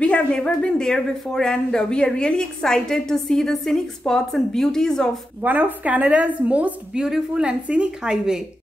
We have never been there before and uh, we are really excited to see the scenic spots and beauties of one of Canada's most beautiful and scenic highway.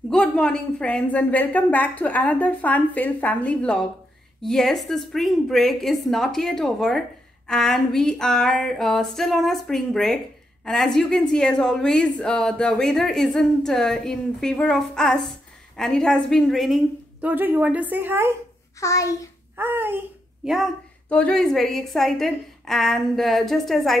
Good morning friends and welcome back to another fun-filled family vlog. Yes, the spring break is not yet over and we are uh, still on our spring break and as you can see as always uh, the weather isn't uh, in favor of us and it has been raining. Tojo, you want to say hi? Hi. Hi. Yeah, Tojo is very excited and uh, just as I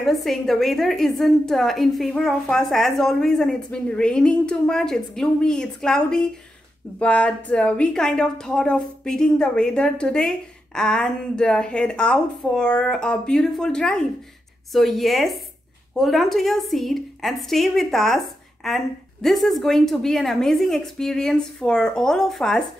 was saying the weather isn't uh, in favor of us as always and it's been raining too much. It's gloomy, it's cloudy but uh, we kind of thought of beating the weather today and uh, head out for a beautiful drive. So yes, hold on to your seat and stay with us and this is going to be an amazing experience for all of us.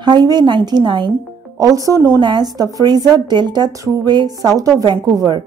Highway 99, also known as the Fraser Delta Thruway south of Vancouver,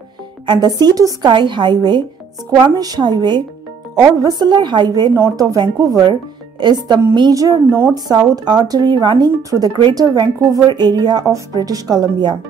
and the Sea to Sky Highway, Squamish Highway, or Whistler Highway north of Vancouver is the major north-south artery running through the Greater Vancouver area of British Columbia.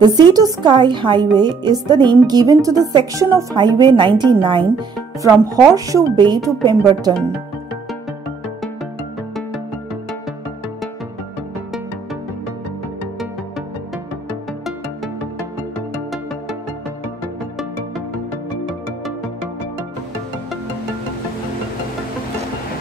The Sea to Sky Highway is the name given to the section of Highway 99 from Horseshoe Bay to Pemberton.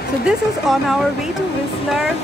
So this is on our way to Whistler.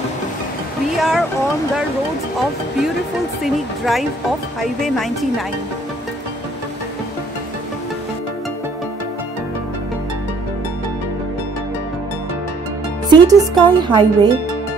We are on the roads of beautiful scenic drive of Highway 99. Sea to Sky Highway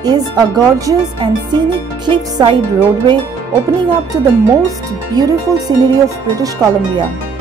is a gorgeous and scenic cliffside roadway opening up to the most beautiful scenery of British Columbia.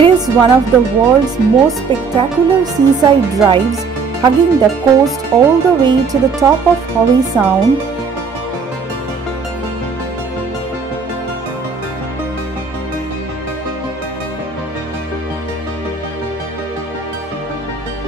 It is one of the world's most spectacular seaside drives, hugging the coast all the way to the top of Howe Sound.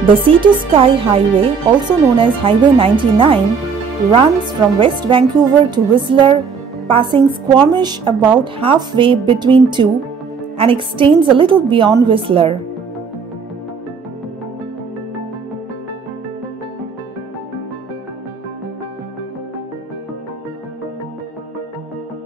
The Sea to Sky Highway, also known as Highway 99, runs from West Vancouver to Whistler, passing Squamish about halfway between two and extends a little beyond Whistler.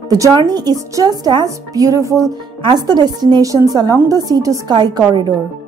The journey is just as beautiful as the destinations along the sea to sky corridor.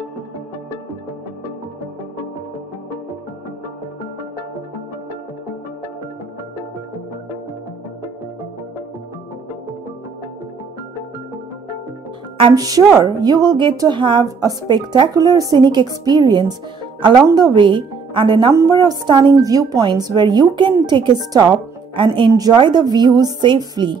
I'm sure you will get to have a spectacular scenic experience along the way and a number of stunning viewpoints where you can take a stop and enjoy the views safely.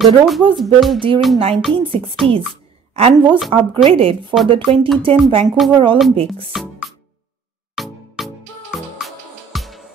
The road was built during 1960s and was upgraded for the 2010 Vancouver Olympics.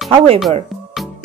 However,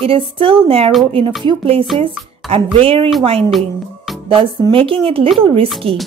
it is still narrow in a few places and very winding, thus making it little risky.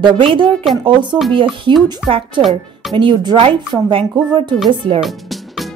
The weather can also be a huge factor when you drive from Vancouver to Whistler.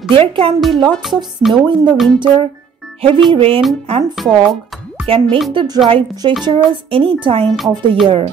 There can be lots of snow in the winter, heavy rain and fog can make the drive treacherous any time of the year.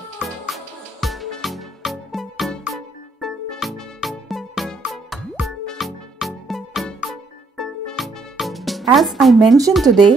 As I mentioned today,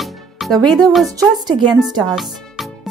the weather was just against us,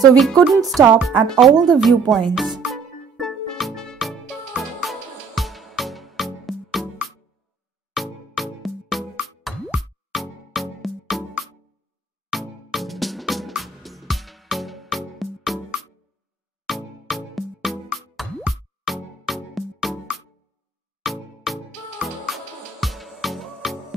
so we couldn't stop at all the viewpoints.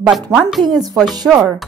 But one thing is for sure,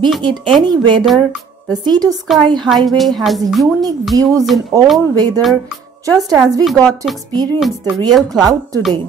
be it any weather, the Sea to Sky Highway has unique views in all weather just as we got to experience the real cloud today.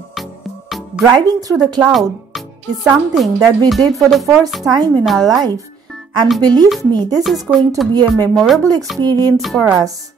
Driving through the cloud is something that we did for the first time in our life and believe me, this is going to be a memorable experience for us.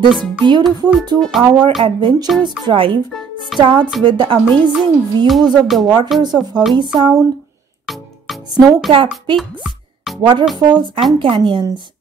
This beautiful two hour adventurous drive starts with the amazing views of the waters of Howe Sound, snow capped peaks, waterfalls, and canyons.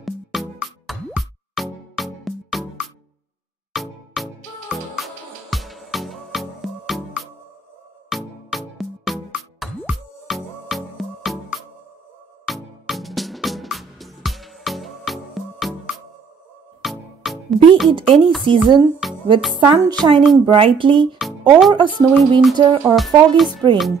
Be it any season, with sun shining brightly, or a snowy winter or a foggy spring,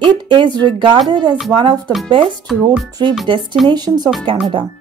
it is regarded as one of the best road trip destinations of Canada.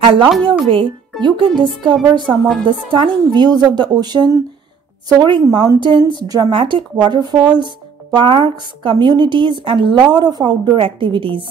Along your way, you can discover some of the stunning views of the ocean, soaring mountains, dramatic waterfalls, parks, communities, and lot of outdoor activities.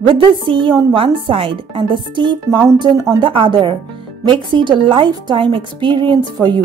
With the sea on one side and the steep mountain on the other, makes it a lifetime experience for you.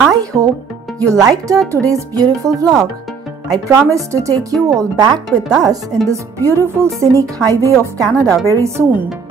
I hope you liked our today's beautiful vlog. I promise to take you all back with us in this beautiful scenic highway of Canada very soon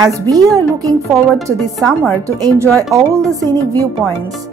as we are looking forward to this summer to enjoy all the scenic viewpoints.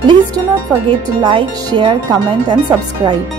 Please do not forget to like, share, comment and subscribe.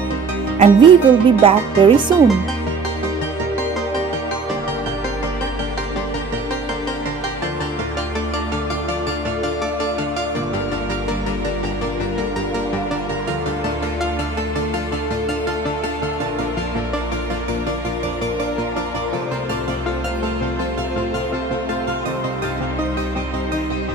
And we will be back very soon.